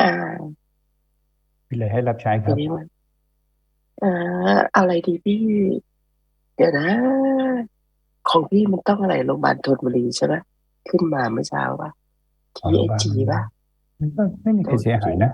อ่าพี่เลยให้รับใช้คทีรับ นี้มันอ่าอะไรดีพี่ เดี๋ยวนะ ของพี่มันต้องอะไรโรงพยาบาลธนบุรีใช่ไหมขึ้นมาเมื่อเช้าป่ะ อ๋อโรงพยาบาล THG ป่ะมันก็ไม่มีใครเสียหายนะ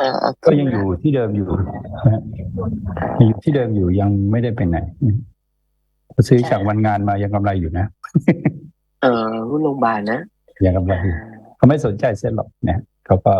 อ่าก็ยังอยู่ที่เดิมอยู่นะฮะยังอยู่ที่เดิมอยู่ยังไม่ได้ไปไหนก็ซื้อจากวันงานมายังกำไรอยู่นะเออหุ้นโรงพยาบาลนะยังกำไรอยู่เขาไม่สนใจเส้นหรอกนะ เขาก็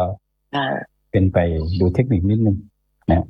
อ่าเป็นไปดูเทคนิคนิดนึงอืม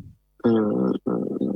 อืมอืม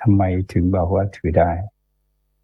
ทำไมถึงบอกว่าถือได้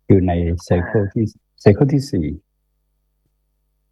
อยู่ในไซเคิลที่ไซเคิลที่สี่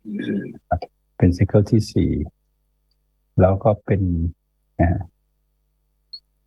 อืมเป็นไซเคิลที่สี่แล้วก็เป็นนะฮะ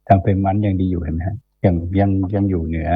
ทางเป็นมันยังดีอยู่เห็นไหมฮะยังยังยังอยู่เหนือ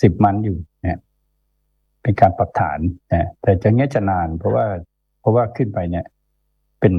สิบมันอยู่นะฮะ เป็นการปรับฐานนะแต่จะเงี้ยจะนานเพราะว่าเพราะว่าขึ้นไปเนี่ย เป็น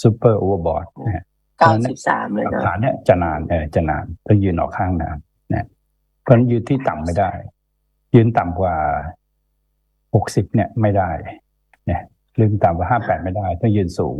ซูเปอร์โอเวอร์บอทนะฮะเก้าสิบสามเลยหลักเนาะฐานเนี่ยจะนานเออจะนานต้องยืนออกข้างนานนะเพราะฉะนั้นยืนที่ต่ำไม่ได้ ยืนต่ำกว่าหกสิบเนี่ยไม่ได้เนี่ยลืมต่ำกว่าห้าแปดไม่ได้ ต้องยืนสูง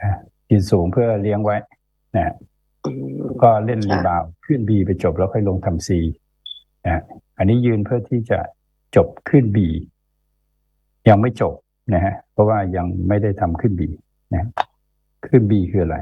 นะยืนสูงเพื่อเลี้ยงไว้นะอืมก็เล่นรีบาวด์ขึ้นบีไปจบแล้วค่อยลงทำซีนะอันนี้ยืนเพื่อที่จะ จบขึ้นบียังไม่จบนะฮะเพราะว่ายังไม่ได้ทำขึ้นบีนะขึ้นบีคืออะไร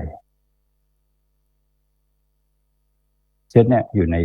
เซตเนี่ยอยู่ใน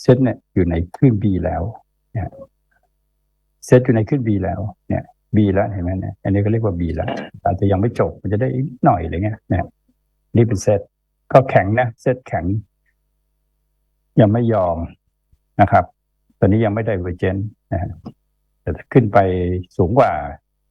เซตเนี่ยอยู่ในขึ้นบีแล้วเนี่ยเซตอยู่ในขึ้นบีแล้วเนี่ยบีแล้วเห็นไหมเนี่ยอันนี้ก็เรียกว่าบีแล้วอาจจะยังไม่จบมันจะได้อีกหน่อยอะไรเงี้ยเนี่ยนี่เป็นเซตก็แข็งนะเซตแข็งยังไม่ยอมนะครับ ตอนนี้ยังไม่ได้เวอร์เจนนะฮะแต่ถ้าขึ้นไปสูงกว่า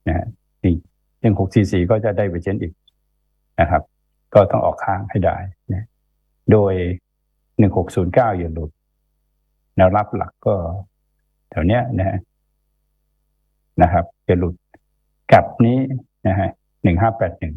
นะฮะนี่หนึ่งหกสี่สี่ก็จะได้เวอร์เจนอีกนะครับ ก็ต้องออกข้างให้ได้นะโดยหนึ่งหกศูนย์เก้าอย่าหลุดแนวรับหลักก็แถวเนี้ยนะฮะนะครับอย่าหลุดกับนี้นะฮะหนึ่งห้าแปดหนึ่ง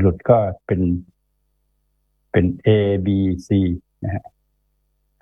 หลุดก็เป็นเป็น A B C นะฮะ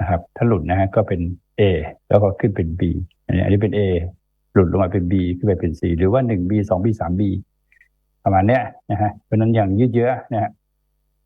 นะครับ ถ้าหลุดนะฮะก็เป็น A แล้วก็ขึ้นเป็น B อันนี้อันนี้เป็น A หลุดลงมาเป็น B ขึ้นไปเป็น C หรือว่าหนึ่ง B สอง B สาม B ประมาณเนี้ยนะฮะเพราะนั้นยังยืดเยื้อนะฮะ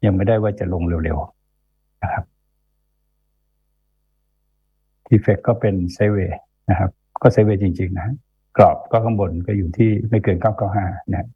ยังไม่ได้ว่าจะลงเร็วๆนะครับทีเฟกก็เป็นไซเวย์นะครับ ก็ไซเวย์จริง ๆนะฮะกรอบก็ข้างบนก็อยู่ที่ไม่เกิน 995 นะ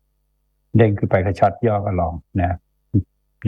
เด้งขึ้นไปกระชัดย่อก็ลองนะ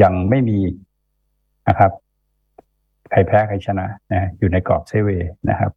ยังไม่มีนะครับ ใครแพ้ใครชนะนะอยู่ในกรอบไซเวนะครับ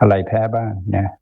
อะไรแพ้บ้างนะ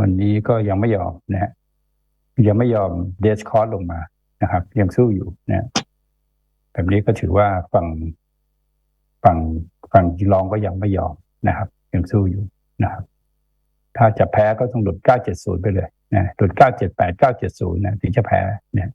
วันนี้ก็ยังไม่ยอมนะยังไม่ยอมเดสคอร์สลงมานะครับ ยังสู้อยู่นะแบบนี้ก็ถือว่าฝั่งฝั่งฝั่งรองก็ยังไม่ยอมนะครับ ยังสู้อยู่นะครับ ถ้าจะแพ้ก็ต้องหลุด 970 ไปเลยนะหลุด 978 970 นะถึงจะแพ้เนี่ย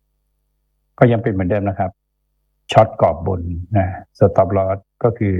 ก็ยังเป็นเหมือนเดิมนะครับ ช็อตกรอบบนนะสต็อปลอสก็คือ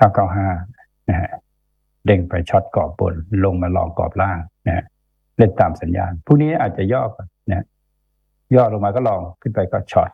995นะฮะเด้งไปช็อตกรอบบน ลงมาลองกรอบล่างนะฮะเล่นตามสัญญาณพรุ่งนี้อาจจะย่อก่อนนะย่อลงมาก็ลองขึ้นไปก็ช็อต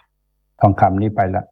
ทองคำนี้ไปละ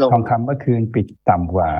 ลงทองคำเมื่อคืนปิดต่ำกว่า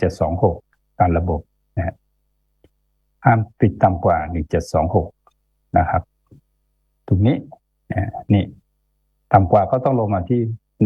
1726ตามระบบนะฮะห้ามปิดต่ำกว่า1726นะครับ ตรงนี้นะนี่ ต่ำกว่าก็ต้องลงมาที่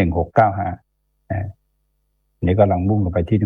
1695นะอันนี้กำลังมุ่งลงไปที่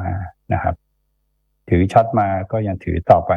1695นะครับ ถือช็อตมาก็ยังถือต่อไป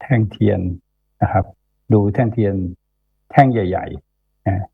แท่งเทียนนะครับ ดูแท่งเทียนแท่งใหญ่ๆนะ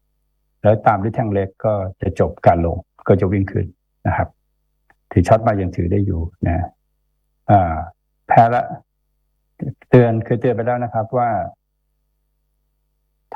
แล้วตามด้วยแท่งเล็กก็จะจบการลง ก็จะวิ่งขึ้นนะครับ ถือช็อตมายังถือได้อยู่นะอ่าแพ้ละเตือนเคยเตือนไปแล้วนะครับว่า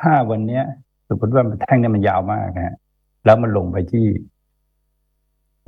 ถ้าวันเนี้ย สมมติว่าแท่งเนี่ยมันยาวมากนะฮะแล้วมันลงไปที่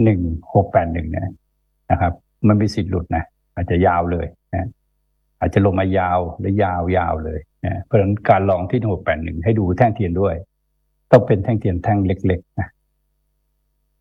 หนึ่งหกแปดหนึ่งเนี่ยนะครับ มันมีสิทธิ์หลุดนะอาจจะยาวเลยนะอาจจะลงมายาวและยาวยาวเลยนะเพราะฉะนั้นการลองที่หกแปดหนึ่งให้ดูแท่งเทียนด้วย ต้องเป็นแท่งเทียนแท่งเล็กๆนะ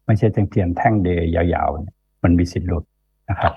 ไม่ใช่แท่งเทียนแท่งเดยยาวๆมันมีสิทธิ์หลุดนะครับ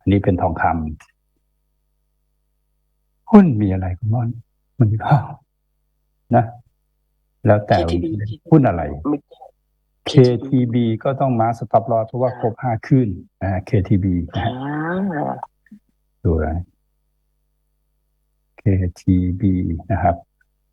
อันนี้เป็นทองคำหุ้นมีอะไรคุณม่อนมันมีข้าวนะ แล้วแต่ KTB หุ้นอะไรไม่ KTB ก็ต้องมาสต็อปลอเพราะว่าครบห้าขึ้นนะ KTB นะอ่าฮะดูนะ KTB นะครับ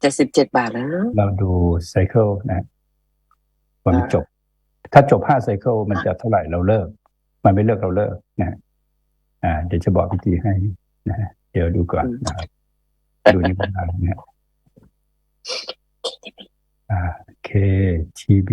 เจ็ดสิบเจ็ดบาทแล้วเนอะเราดูไซเคิลนะว่ามันอ่าจบ ถ้าจบห้าไซเคิลมันจะเท่าไหร่เราเลิก มันไม่เลิกเราเลิกนะอ่า เดี๋ยวจะบอกวิธีให้นะฮะเดี๋ยวดูก่อนนะครับ ดูนี่ก็ได้นะฮะอ่า KTB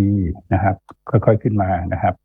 นะครับ ค่อยๆขึ้นมานะครับ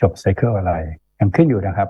จบไซเคิลอะไรยังขึ้นอยู่นะครับ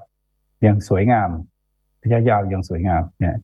ยังสวยงามระยะยาวยังสวยงามเนี่ย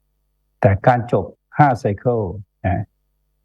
แต่การจบ5ไซเคิลนะ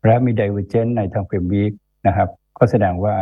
และมี d i v e r g e n c e ในทางเฟรมวีคนะครับ ก็แสดงว่า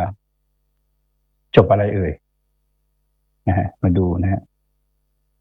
จบอะไรเอ่ยนะฮะมาดูนะฮะ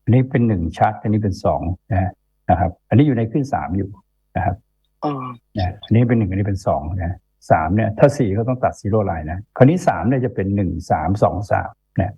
อันนี้เป็นหนึ่งชาร์ตอันนี้เป็นสองนะฮะนะครับ อันนี้อยู่ในขึ้นสามอยู่นะครับอ๋อนะอันนี้เป็นหนึ่งอันนี้เป็นสองนะ สามเนี่ยถ้าสี่ก็ต้องตัดซีโร่ไลน์นะคราวนี้สามเนี่ยจะเป็นหนึ่งสามสองสามเนี่ย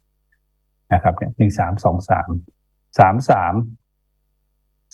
นะครับเนี่ยหนึ่งสามสองสามสามสาม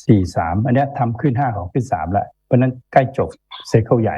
สี่สามอันเนี้ยทำขึ้นห้าของขึ้นสามแล้วเพราะฉะนั้นใกล้จบไซเคิลใหญ่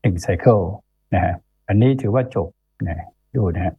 หนึ่งไซเคิลนะฮะอันนี้ถือว่าจบนะดูนะฮะ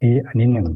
นี่อันนี้หนึ่ง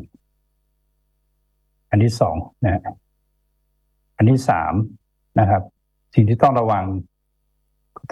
อันนี้สองนะฮะอันนี้สามนะครับ สิ่งที่ต้องระวัง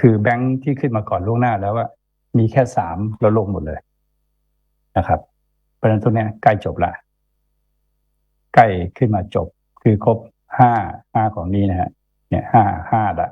คือแบงค์ที่ขึ้นมาก่อนล่วงหน้าแล้วว่ามีแค่สามแล้วลงหมดเลยนะครับ เพราะฉะนั้นตรงเนี้ยใกล้จบละใกล้ขึ้นมาจบ คือครบห้าห้าของนี้นะฮะเนี่ยห้าห้าละ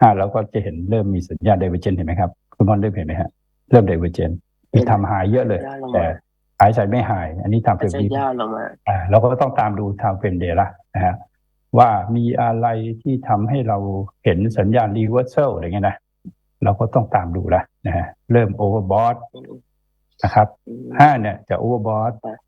ห้าแล้วก็จะเห็นเริ่มมีสัญญาณเดเวอร์เจนเห็นไหมครับ คุณมอนเริ่มเห็นไหมฮะเริ่มเดเวอร์เจนมีทำหายเยอะเลย แต่หายใจไม่หาย อันนี้ทำเป็นจะวีอ่าเราก็ต้องตามดูทางเป็นเดละนะฮะ ว่ามีอะไรที่ทำให้เราเห็นสัญญาณรีเวอร์ a l อะไรเงี้ยนะเราก็ต้องตามดูละนะฮะเริ่มโอเวอร์บอทนะครับอืมห้าเนี่ยจะโอเวอร์บอทครับ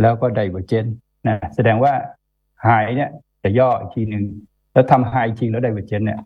แล้วก็ไดเวอร์เจนนะแสดงว่าไฮเนี่ย จะย่ออีกทีหนึ่งแล้วทำไฮจริงแล้วไดเวอร์เจนเนี่ย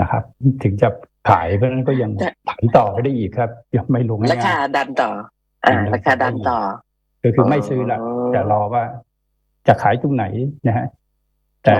นะครับ ถึงจะขายเพราะฉะนั้นก็ยังผันต่อไปได้อีกครับ ยังไม่ลงราง่ายคาดันต่ออ่าอืมราคาดันต่อๆก็คือไม่ซื้อละจะรอว่าจะขายตรงไหนนะฮะ แต่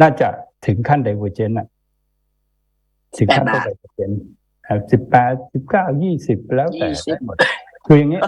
น่าจะถึงขั้นไดเวอร์เจนอะถึงขั้นไดเวอร์เจนสิบแปดสิบเก้ายี่สิบแล้วแต่ยี่สิบได้หมดคืออย่างนี้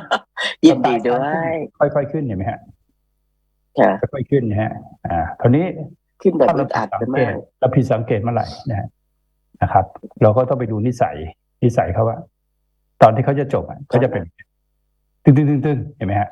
ยินดีด้วย ค่อยๆขึ้นเห็นไหมฮะค่ะค่อยๆขึ้นนะฮะ อ่าคราวนี้ขึ้นแบบถ้าอึเราดอัดผิดไปสังเกมาตกเราผิดสังเกตเมื่อไหร่นะฮะนะครับ เราก็ต้องไปดูนิสัยนิสัยเขาว่า ตอนที่เขาจะจบอะเขาจะเป็นตึ้งตึ้งตึ้งตึ้งเห็นไหมฮะ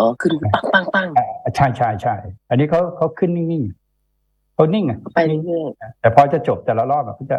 อ๋อขึ้นปังปังปังอ่าใช่ใช่ใช่อันนี้เขาเขาขึ้นนิ่งๆเขานิ่งอะไปเรื่อยแต่พอจะจบแต่ละรอบอะเขาจะ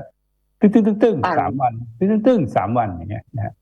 ตึ้งตึ้งตึ้งตึ้งอ่าสามวันตึ้งตึ้งตึ้งสามวันอย่างเงี้ยนะฮะ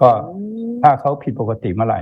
ก็ๆอืมถ้าเขาผิดปกติเมื่อไหร่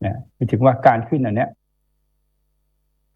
เนี่ยหมายถึงว่าการขึ้นอันเนี้ย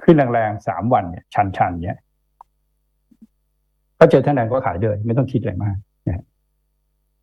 ขึ้นแรงๆสามวันเนี่ย ชันๆเนี่ยก็เจอท่านแดงก็ขายเลยไม่ต้องคิดอะไรมากเนี่ย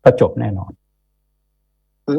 ก็จบแน่นอน อื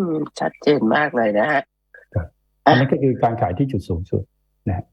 มชัดเจนมากเลยนะฮะ อันนี้ก็คือการขายที่จุดสูงสุดนะฮะ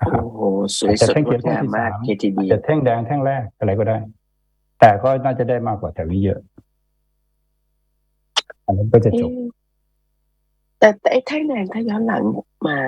นะครับโอ้โหสวยสดงดงามมาก KTB จะแท่งแดงแท่งแรกอะไรก็ได้ แต่ก็น่าจะได้มากกว่าแถวนี้เยอะ อันนั้นก็จะจบเอ๊ะแต่แต่ไอ้แท่งแดงถ้าย้อนหลังมา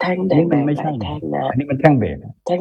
แท่งแดอันงนี้มันไม่ใช่หลายแท่งนะอันนี้มันแท่งเบรกแท่ง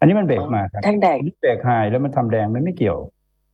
อันนี้มันเบรกมาครับแท่งแดงอันนี้เบรกไฮแล้วมันทำแดงมันไม่เกี่ยว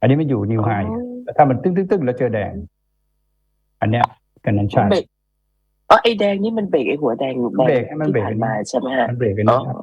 อันนี้มันอยู่นิวไฮอ๋อแล้วถ้ามันตึ้งตึ้งตึ้งแล้วเจอแดง อันเนี้ยกันนั้นใช่เบรกอ๋อไอ้แดงนี่มันเบรกไอ้หัวแดงแดงเบรกให้มันที่เบรกผ่านอันนี้มาใช่ไหมฮะมันเบรกกันอ๋อนี้ครับ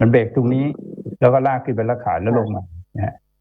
มันเบรกตรงนี้ แล้วก็ลากขึ้นไปแล้วขายแล้วลงมา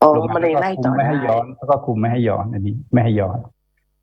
อ๋อลงมันเลยแล้วไล่ก็คุต่มอไม่ได้ให้ย้อนแล้วก็คุมไม่ให้ย้อนอันนี้ ไม่ให้ย้อน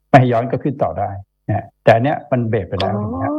ไม่ให้ย้อนก็ขึ้นต่อได้นะฮะแต่อันเนี้ยมันเบรกไปอ๋แล้วอเห็นไหมครับ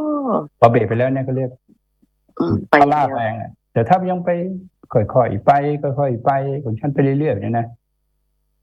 พอเบรกไปแล้วเนี่ยก็เรียกอืมไปถ้าลากเดียวแรงอะแต่ถ้ายังไปค่อยๆไปค่อยๆไปของฉันไปเรื่อยๆเนี่ยนะ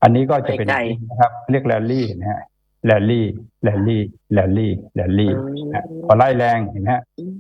อันนี้ก็จะเป็นอย่างนี้นะครับ เรียกแรลลี่นะฮะแรลลี่แรลลี่แรลลี่แรลลี่อืมนะพอไล่แรงเห็นไหมฮะอืม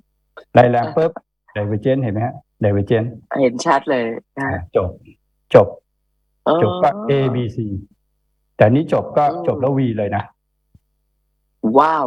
ไล่แรงปุ๊บไดเวอร์เจนเห็นไหมฮะไดเวอร์เจนเห็นชัดเลยนะจบ จบอ๋อจบก็ A B C แต่นี้จบก็อืมจบแล้ว V เลยนะ ว้าว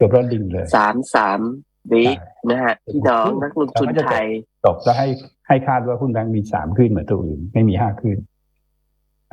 จบแล้วดิ่งเลยสามสามวินะฮะพี่น้องนักลงทุนไทย จบแล้วให้ให้คาดว่าหุ้นแบงก์มีสามขึ้นเหมือนตัวอื่น ไม่มีห้าขึ้น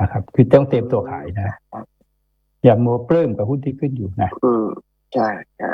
นะครับ คือต้องเตรียมตัวขายนะ อย่ามัวปลื้มกับหุ้นที่ขึ้นอยู่นะ อืมใช่ใช่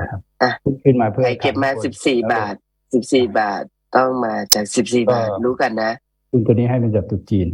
หุ้นขึ้นมาเพื่อใครเก็บมาขยสิบสี่บาทสิบสี่บาทต้องมาจากสิบสี่บาทรู้กันนะหุ้นตัวนี้ให้เป็นจากตุกจีน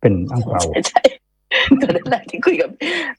เป็นอังเปาใช่ใช่ตอนนั้นแหละที่คุยกับ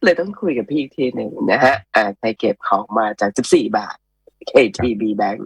เลยต้องคุยกับพี่อีกทีหนึ่งนะฮะอ่าใครเก็บของมาจาก14บาท KTB Bank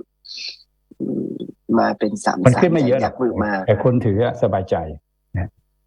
อืมมาเป็นสามมันสามขึ้นไม่เยอะหรยัอกกมือมาแต่คนถืออะสบายใจ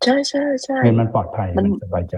ใช่ใช่ใช่เงินมันปลอดภัยมันมันสบายใจ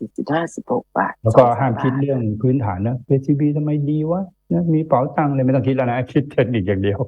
สิบสิบห้าสิบหกบาท แล้วก็สองห้ามบทคิดเรื่องพื้นฐานนะ KTB ทำไมดีวะนะมีเป๋าตังค์เลยไม่ต้องคิดแล้วนะ คิดเทคนิคอย่างเดียว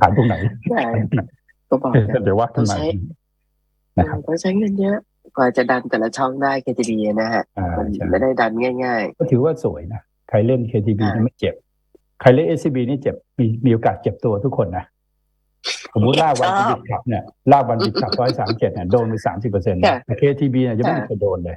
ขายตรงไหนใช่ก็บอกนะเดี๋ยวว่ากันใหม่ต้องใช้นะครับต้องใช้เงินเยอะกว่าจะดันแต่ละช่องได้ KTB นะฮะอ่ามันใช่ไม่ได้ดันง่ายก็ถือว่าสวยนะ ใครเล่น KTB อ่านี่ไม่เจ็บ ใครเล่น SCB นี่เจ็บมีมีโอกาสเจ็บตัวทุกคนนะ สมมติลากวันบิดขับเนี่ยลากวันบิดขับร้อยสามเจ็ดเนี่ยโดนไปสามสิบเปอร์เซ็นต์แต่ KTB เนี่ยจะไม่มีใครโดนเลย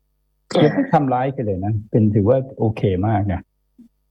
ๆยังไม่ทำร้ายกันเลยนะเป็นถือว่าโอเคมากนะ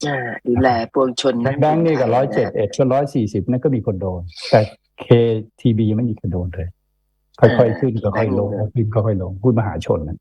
อ่าดูแลปวงชนนักแบงค์นี่กับร้อยเจ็ดเอ็ดก็ร้อยสี่สิบนั่นก็มีคนโดน แต่ KTB ไม่มีคนโดนเลย ค่อยๆขึ้นก็ค่อยลงขึ้นก็ค่อยลงพูดมหาชนนะ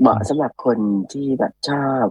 เหมาะสำหรับคนที่แบบชอบ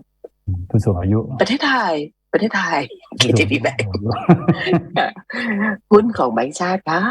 ผู้สูงอายุ ประเทศไทย ประเทศไทย KTB Bank หุ้นของแบงก์ชาติเขา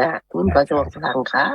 นะหุ้นกระทรวงคลังเขา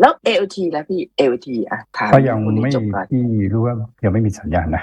แล้ว AOT แล้วพี่ AOT อะถามก็ยังคนนี้ไม่จบก่อนที่รู้ว่ายังไม่มีสัญญาณนะ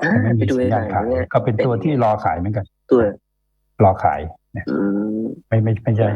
อ่ายังไม่ไปมีดูสัญหญาน่ณอยขายเนี่ยก็เป็นตัวที่รอขายเหมือนกัน ตัวรอขายอืมไม่ไม่ไม่ใช่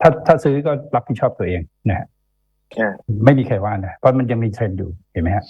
ถ้าถ้าซื้อก็รับผิดชอบตัวเองนะฮะค่ะไม่มีใครว่านะเพราะมันยังมีเทรนด์อยู่เห็นไหมฮะ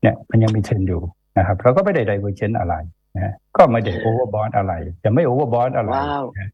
เนี่ย มันยังมีเทรนด์อยู่ นะครับแล้วก็ไม่ได้ไดเวอร์เจนอะไรนะฮะก็ไม่ได้โอเวอร์บอทอะไร จะไม่โอเวอร์บอทอะไรว้าวนะ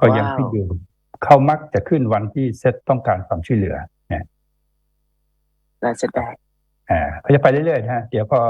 ก็ยังขึ้นอยู่เขามักจะขึ้นวันที่เซ็ตต้องการความช่วยเหลือนะน่าจะได้อ่าเขาจะไปเรื่อยๆนะฮะเดี๋ยวพอ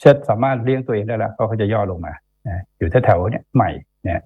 เซ็ตสามารถเลี้ยงตัวเองได้แล้วเขาก็จะย่อลงมานะอยู่แถวๆเนี้ยใหม่เนี่ย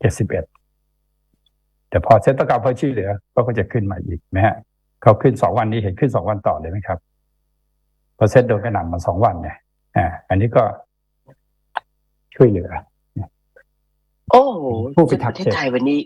เจ็ดสิบเอ็ดแต่พอเซ็ตต้องการความช่วยเหลือเขาก็จะขึ้นมาอีกนะฮะเขาขึ้นสองวันนี้เห็นขึ้นสองวันต่อเลยไหมครับพอเซ็ตโดนกระหน่ำมาสองวันเนี่ย อ่าอันนี้ก็ช่วยเหลือ โอ้โหผู้พิทัปกษ์ระเทศไทยวันนี้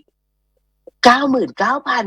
เก้าหมื่นเก้าพัน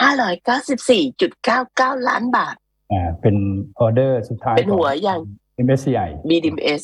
ห้าร้อยเก้าสิบสี่จุดเก้าเก้าล้านบาท อ่า เป็นออเดอร์สุดท้ายเป็นหัวอย่างเอ็มเอสซีไอ BDMs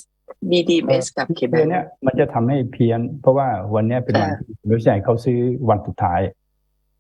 BDMs กับเคเดือนเนี้ยมันจะทำให้เพี้ยน เพราะว่าวันเนี้ยเป็นวันที่เอ็มเอสซีไอเขาซื้อวันสุดท้าย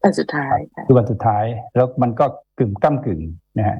อันสุดท้ายค่ะคือวันสุดท้าย แล้วมันก็กึ่งก้ากึ่งนะฮะ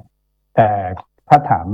แต่ถ้าถาม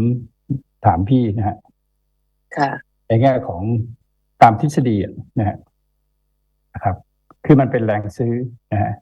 ถามพี่นะฮะค่ะในแง่ของตามทฤษฎีอะนะฮะนะครับ คือมันเป็นแรงซื้อนะฮะ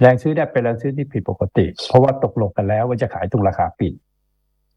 แรงซื้อเนี่ยเป็นแรงซื้อที่ผิดปกติ เพราะว่าตกลงกันแล้วว่าจะขายตรงราคาปิด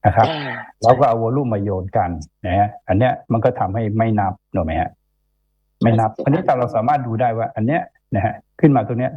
นะครับอ่าแล้วก็เอาวอลลุ่มมาโยนกันนะฮะอันเนี้ยมันก็ทำให้ไม่นับหนูไหมฮะไม่นับอันนี้แต่เราสามารถดูได้ว่า อันเนี้ยนะฮะขึ้นมาตรงเนี้ย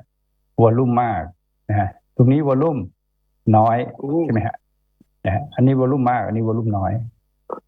วอลลุ่มมากนะฮะตรงนี้วอลลุ่มน้อยอืมใช่ไหมฮะ นะฮะอันนี้วอลลุ่มมาก อันนี้วอลลุ่มน้อย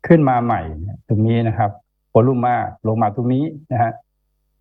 ขึ้นมาใหม่เนี่ยตรงนี้นะครับวอลลุ่มมากลงมาตรงนี้นะฮะ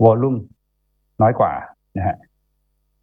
วอลลุ่มน้อยกว่านะฮะ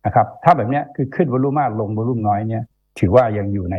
นะครับ ถ้าแบบเนี้ยคือขึ้นวอลลุ่มมากลงวอลลุ่มน้อยเนี่ย ถือว่ายังอยู่ใน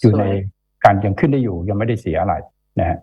อยู่ในการยังขึ้นได้อยู่ยังไม่ได้เสียอะไรนะฮะ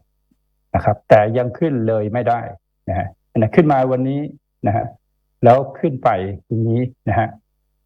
นะครับ แต่ยังขึ้นเลยไม่ได้นะฮะอันนั้นขึ้นมาวันนี้นะฮะแล้วขึ้นไปตรงนี้นะฮะ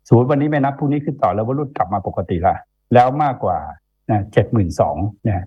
สมมติวันนี้ไม่นับพรุ่งนี้ขึ้นต่อแล้ววอลุ่มกลับมาปกติละแล้วมากกว่า นะเจ็ดหมื่นสองนะ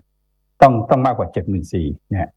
ต้องต้องมากกว่าเจ็ดหมื่นสี่นะ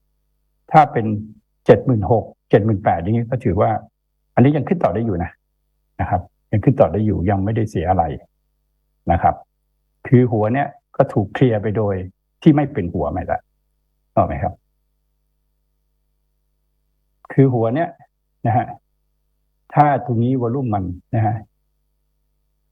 ถ้าเป็นเจ็ดหมื่นหกเจ็ดหมื่นแปดอย่างนี้ก็ถือว่า อันนี้ยังขึ้นต่อได้อยู่นะนะครับ ยังขึ้นต่อได้อยู่ยังไม่ได้เสียอะไรนะครับ คือหัวเนี้ยก็ถูกเคลียร์ไปโดยที่ไม่เป็นหัวใหม่ละออกไหมครับ คือหัวเนี้ยนะฮะถ้าตรงนี้วอลลุ่มมันนะฮะ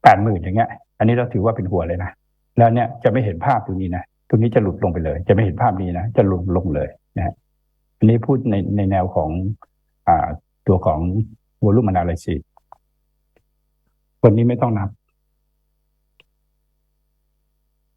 แปดหมื่นอย่างเงี้ย อันนี้เราถือว่าเป็นหัวเลยนะ แล้วเนี่ยจะไม่เห็นภาพตรงนี้นะตรงนี้จะหลุดลงไปเลย จะไม่เห็นภาพนี้นะจะลงลงเลยนะฮะอันนี้พูดในในแนวของอ่าตัวของวอลลุ่มอนาลิซิสวันนี้ไม่ต้องนับ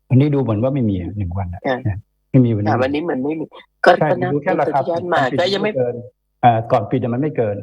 วันนี้ดูเหมือนว่าไม่มีอะหนึ่งวันนะค่ะนะไม่มีวันนี้แต่วันนี้มันไม่มีก็ใช่ก็นับดูแค่ราคาที่ย้อนมาปิดก็ยังไม่เกินอ่าก่อนปิดอะมันไม่เกิน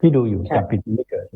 ที่ดูอยู่ค่ะก่อนปิดมันไม่เกิน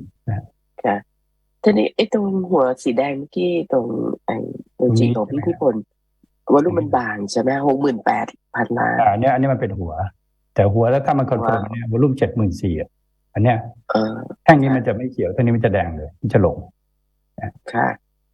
ทีนี้ไอ้ตรงหัวสีแดงเมื่อกี้ตรงไอ้ตัวจริงของพี่พิพลวอลุ่มมันบางใช่ไหมหกหมื่นแปดพันล้านอ่าอันเนี้ยอันนี้มันเป็นหัว แต่หัวแล้วถ้ามันคอนเฟิร์มว้าวเนี่ยวอลุ่มเจ็ดหมื่นสี่อันเนี้ยเออแท่งนี้มันจะไม่เขียวแท่งนี้มันจะแดงเลย มันจะลงค่ะ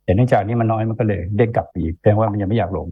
แต่เนื่องจากนี้มันน้อยมันก็เลยเด้งกลับไปอีกแสดงว่ามันยังไม่อยากลง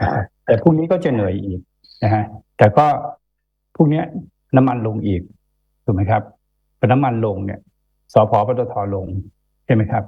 ค่ะแต่พรุ่งนี้ก็จะเหนื่อยอีกนะฮะแต่ก็พรุ่งเนี้ยน้ำมันลงอีกถูกไหมครับพอน้ำมันลงเนี่ย สพปตทลงใช่ไหมครับ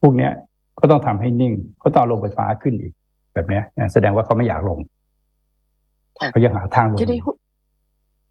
พวกเนี้ยก็ต้องทำให้นิ่งเขาต้องเอาลงไฟฟ้าขึ้นอีก แบบเนี้ยนะแสดงว่าเขาไม่อยากลงค่ะเขายังหาทางลงที่ได้หุ้น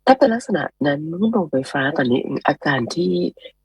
ถ้าเป็นลักษณะนั้นหุ้นโรงไฟฟ้าตอนนี้อาการที่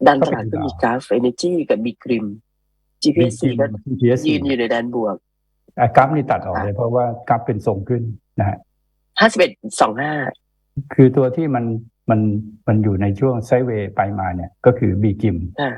ดันตลาดก็มีกราฟเอเนจีกับบีกริม GPC ก็ GPS ยืนอยู่ในด้านบวกอะกราฟนี่ตัดออกเลยเพราะว่ากราฟเป็นทรงขึ้นนะฮะ51.25คือตัวที่มัน มันมันอยู่ในช่วงไซด์เวย์ไปมาเนี่ย ก็คือบีกิมค่ะ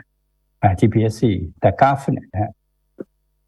อ่า GPSC แต่กราฟเนี่ยนะฮะ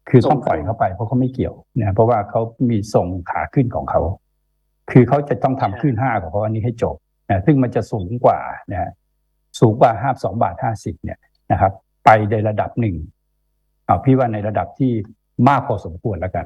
คือต้องส่งปล่อยเข้าไปเพราะเขาไม่เกี่ยวนะเพราะว่าเขามีส่งขาขึ้นของเขา คือเขาจะต้องทำขึ้นห้าของเขาอันนี้ให้จบนะซึ่งมันจะสูงกว่านะฮะสูงกว่าห้าสองบาทห้าสิบเนี่ยนะครับ ไปในระดับหนึ่งเอาพี่ว่าในระดับที่มากพอสมควรแล้วกัน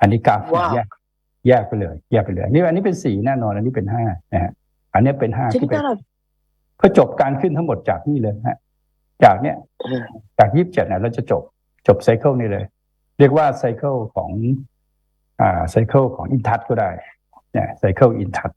อันนี้กราฟว้าวแยกแยกไปเลย แยกไปเลยนี่อันนี้เป็นสี่แน่นอน อันนี้เป็นห้านะฮะ อันนี้เป็นห้าทีที่นี้เป็นถ้าเราก็จบการขึ้นทั้งหมดจากนี่เลยฮะ จากเนี้ยเออจากยี่สิบเจ็ดเนี่ยเราจะจบจบไซเคิลนี้เลย เรียกว่าไซเคิลของอ่าไซเคิลของอินทัศก็ได้ เนี่ยไซเคิลอินทัศ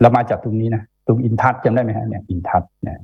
เรามาจากตรงนี้นะตรงอินทัศจำได้ไหมฮะเนี่ยอินทัศเนี่ย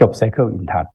จบไซเคิลอินทัศ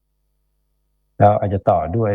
แล้วอาจจะต่อด้วย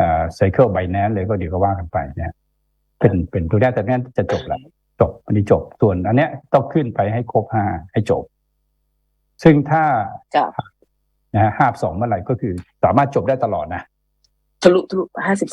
อ่าไซเคิลไบแนนเลยก็เดี๋ยวก็ว่ากันไปเนี่ยเป็นเป็นตัวแรกแต่เนี้ยจะจบแล้ว จบอันนี้จบส่วนอันเนี้ยต้องขึ้นไปให้ครบห้าให้จบ ซึ่งถ้าจะนะฮะห้าสองเมื่อไหร่ก็คือ สามารถจบได้ตลอดนะทะลุทะลุ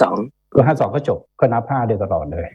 52ก็ห้าสองก็จบก็นับห้าได้ตลอดเลย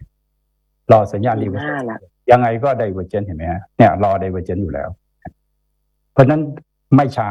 รอสัญญาณรีเวอร์5ละยังไงก็ไดเวอร์เจนเห็นไหมฮะเนี่ยรอไดเวอร์เจนอยู่แล้ว เพราะฉะนั้นไม่ช้า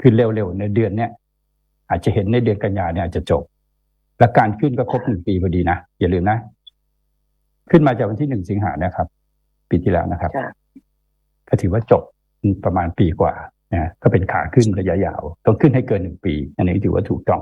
คือเร็วๆในเดือนเนี้ยอาจจะเห็นในเดือนกันยาเนี่ยอาจจะจบ และการขึ้นก็ครบหนึ่งปีพอดีนะอย่าลืมนะ ขึ้นมาจากวันที่หนึ่งสิงหานะครับ ปีที่แล้วนะครับค่ะก็ถือว่าจบประมาณปีกว่านะก็เป็นขาขึ้นระยะยาวต้องขึ้นให้เกินหนึ่งปี อันนี้ถือว่าถูกต้อง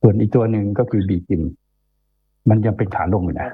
ส่วนอีกตัวหนึ่งก็คือบีกิมมันยังเป็นขาลงอยู่นะ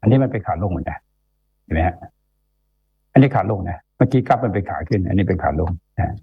อันนี้มันเป็นขาลงอยู่นะเห็นไหมฮะอันนี้ขาลงนะเมื่อกี้กราฟมันเป็นขาขึ้น อันนี้เป็นขาลงนะ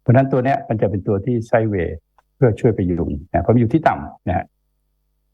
เพราะฉะนั้นตัวเนี้ย มันจะเป็นตัวที่ไซด์เวย์เพื่อช่วยไปยุงนะเพราะมันอยู่ที่ต่ำนะฮะ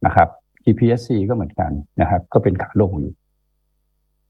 นะครับ GPSC ก็เหมือนกันนะครับ ก็เป็นขาลงอยู่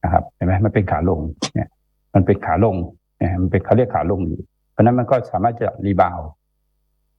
นะครับเห็นไหมมันเป็นขาลงเนี่ย มันเป็นขาลงเนะฮะมันเป็นเขาเรียกขาลงอยู่เพราะนั้นมันก็สามารถจะรีบาว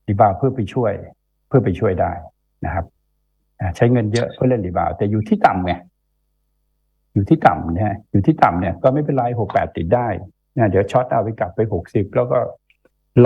รีบาวเพื่อไปช่วย เพื่อไปช่วยได้นะครับใช้เงินเยอะเพื่อเล่นรีบาวแต่อยู่ที่ต่ำไงอยู่ที่ต่ำเนี่ยอยู่ที่ต่ำเนี่ยก็ไม่เป็นไรหกแปดติดได้นะเดี๋ยวช็อตเอาไปกลับไปหกสิบแล้วก็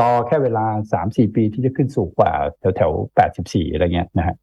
รอแค่เวลาสามสี่ปีที่จะขึ้นสูงกว่าแถวแถวแปดสิบสี่อะไรเงี้ยนะฮะ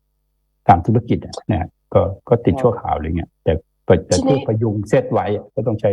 ตามธุรกิจอะนะฮะก็ก็ติดชั่วคราวอะไรเงี้ยแต่แต่แต่เพื่อพยุงเซตไว้อะก็ต้องใช้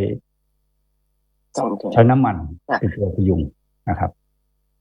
สองตัวใช้น้ำมันค่ะเป็นตัวพยุงนะครับ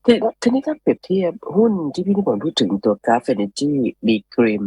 ทีทีนี้ถ้าเปรียบเทียบหุ้นที่พี่นิพนธ์พูดถึงตัวกราฟเอเนจีบีกริม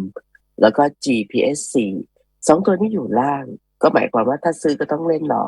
แล้วก็ GPSC สองตัวนี้อยู่ล่าง ก็หมายความว่าถ้าซื้อก็ต้องเล่นรอ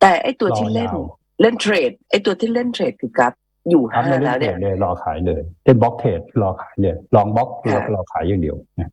แต่ไอตัวที่เล่นรอยาวเล่นเทรดไอตัวที่เล่นเทรดคือกราฟ อยู่ครับห้าไม่แล้เล่วนเทรเนี่ยดเลยรอขายเลยเป็นบล็อกเทรดรอขายเลยลองบล็อกแล้วค่ะรอขายอย่างเดียวนะ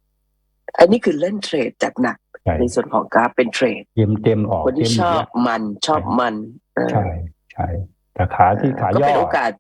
อันนี้คือเล่นเทรดจัดหนักใช่ในส่วนของกราฟเป็นเทรดเตรียมเตรียมออกคนเตรีที่ยมชหอนีบมันชอบมันเออใช่ใช่แต่ขาที่ขาก็ย่อเป็นโอกาส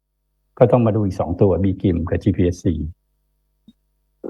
ก็ต้องมาดูอีกสองตัวบีกิมกับ GPSC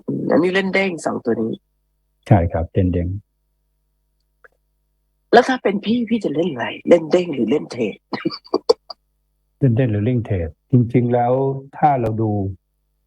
อืมอันนี้เล่นเด้งสองตัวนี้ ใช่ครับเด้งเด้งแล้วถ้าเป็นพี่พี่จะเล่นอะไรเล่นเด้งหรือเล่นเทรด เด้งเด้งหรือเร่งเทรดจริง ๆ แล้วถ้าเราดู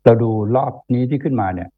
เราดูรอบนี้ที่ขึ้นมาเนี่ย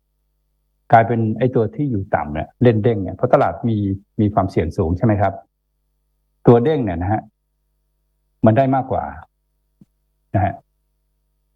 กลายเป็นไอ้ตัวที่อยู่ต่ำเนี่ยเล่นเด้งเนี่ยเพราะตลาดมีมีความเสี่ยงสูงใช่ไหมครับ ตัวเด้งเนี่ยนะฮะมันได้มากกว่านะฮะ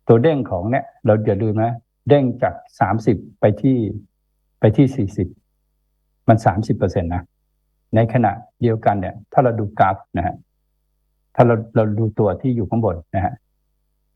ตัวเด้งของเนี่ย เราอย่าลืมนะเด้งจากสามสิบไปที่ไปที่สี่สิบมันสามสิบเปอร์เซ็นตนะในขณะเดียวกันเนี่ย ถ้าเราดูกราฟนะฮะ ถ้าเราเราดูตัวที่อยู่ข้างบนนะฮะ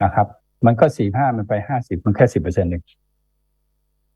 นะครับ มันก็สี่ห้ามันไปห้าสิบมันแค่สิบเปอร์เซ็นต์เอง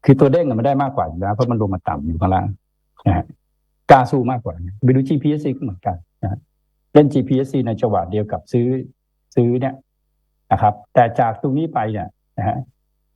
คือตัวเด้งมันได้มากกว่าอยู่แล้วเพราะมันลงมาต่ำอยู่ข้างล่างนะฮะกล้าสู้มากกว่าไปดู GPSC ก็เหมือนกันนะเล่น GPSC ในจังหวะเดียวกับซื้อซื้อเนี่ยนะครับ แต่จากตรงนี้ไปเนี่ยนะฮะ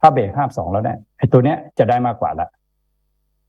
ถ้าเบรกห้าสองแล้วเนี่ยไอ้ตัวเนี้ยจะได้มากกว่าละ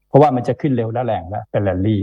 เพราะว่ามันจะขึ้นเร็วและแรงแล้วเป็นแรลลี่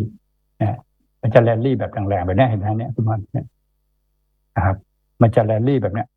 นะฮะมันจะแรลลี่แบบแรงๆแบบเนี้ยเห็นไหมเนี่ยคุณมันเนี่ย นะครับ มันจะแรลลี่แบบเนี้ย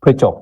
เพื่อจบ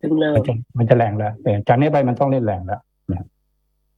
ถึงเริ่มันมจะมันจะแรงแล้วแต่จากนี้ไปมันต้องเล่นแรงแล้วนะ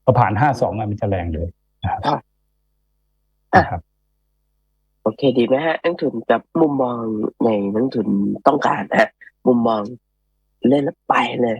พอผ่านห้าสองมันจะแรงเลยนะครับนะครับโอเคดีไหมฮะนักทุนกับมุมมองในนักทุนต้องการนะฮะมุมมองเล่นแล้วไปเลย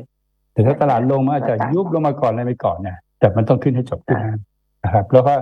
แต่ถ้าตลาดลงมันอาจจะยุบลงมาก่อนอะไรไปก่อนเนี่ยแต่มันต้องขึ้นให้จบขึ้นนะนะครับ แล้วก็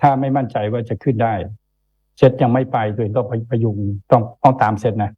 ถ้าไม่มั่นใจว่าจะขึ้นได้ เซ็ตยังไม่ไปตัวเองต้องไปพยุงต้องต้องตามเซ็ตนะ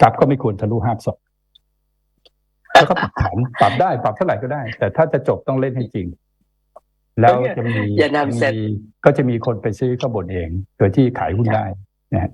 กลับก็ไม่ควรทะลุห้าสองแล้วก็ปรับผันปรับได้ปรับเท่าไหร่ก็ได้ แต่ถ้าจะจบต้องเล่นให้จริง แล้วจะมีอย่านำเซ็ตมีก็จะมีคนไปซื้อข้างบนเองโดยที่ขายหุ้นได้นะฮะ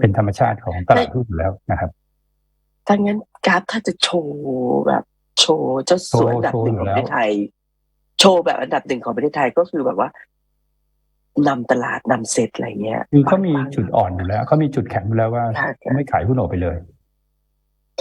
เป็นธรรมชาติของตลาดหุ้นอยู่แล้วนะครับถ้างั้นกราฟถ้าจะโชว์แบบโชว์เจ้าสัวอันดับหนึ่งของประเทศไทย โชว์แบบอันดับหนึ่งของประเทศไทยก็คือแบบว่า นำตลาดนำเซ็ตอะไรเงี้ยคือเขามีจุดอ่อนอยู่แล้วเขามีจุดแข็งอยู่แล้วว่าค่ะเขาไม่ขายหุ้นออกไปเลย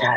ค่ะ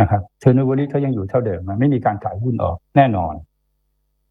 นะครับเทอร์โนเวอรี่เขายังอยู่เท่าเดิมมันไม่มีการขายหุ้นออกแน่นอน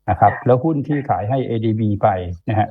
นะครับ แล้วหุ้นที่ขายให้ ADB ไปนะฮะ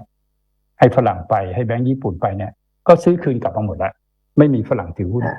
ให้ฝรั่งไปให้แบงก์ญี่ปุ่นไปเนี่ย ก็ซื้อคืนกลับมาหมดแล้วไม่มีฝรั่งถือหุ้นอ่า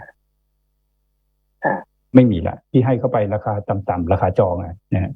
อ่าไม่มีละที่ให้เข้าไปราคาต่ำๆราคาจองอะนะฮะ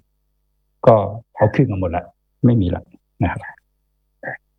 ก็เอาคืนมาหมดละไม่มีละนะครับ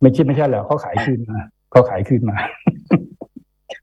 ไม่ใช่ไม่ใช่แล้วเขาขายคืนมาเขาขายคืนมา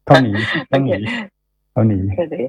เขาหนีเขาหนีเขาหนีก็เลย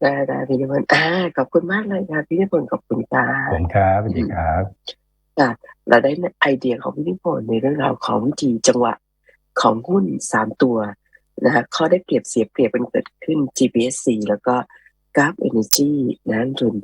ได้ได้พี่นิพนธ์อ่าขอบคุณมากเลยค่ะพี่นิพนธ์ขอบคุณค่ะผมครับสวัสดีครับเราได้ไอเดียของพี่นิพนธ์ในเรื่องราวของวิธีจังหวะของหุ้นสามตัวนะฮะข้อได้เปรียบเสียเปรียบมันเกิดขึ้น GPSC แล้วก็กราฟ Energy นะนักลงทุน